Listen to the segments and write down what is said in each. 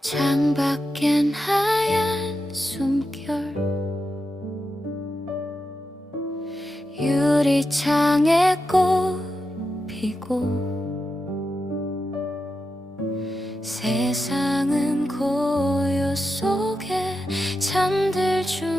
창밖엔 하얀 숨결. 유리창에 꽃 피고 세상은 고요 속에 잠들 준비하네.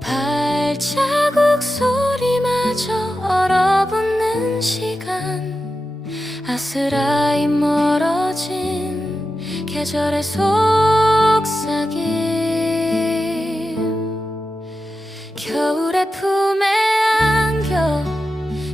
발자 아스라이 멀어진 계절의 속삭임. 겨울의 품에 안겨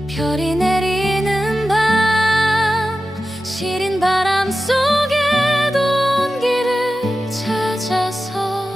별이 내리는 밤 시린 바람 속에도 온기를 찾아서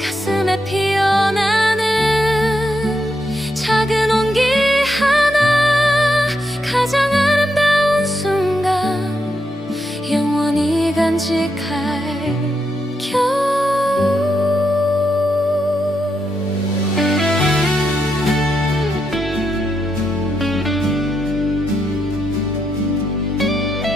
가슴에 피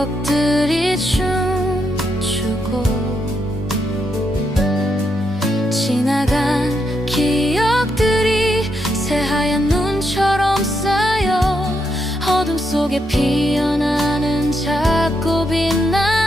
추억들이 춤추고 지나간 기억들이 새하얀 눈처럼 쌓여 어둠 속에 피어나는 작고 빛나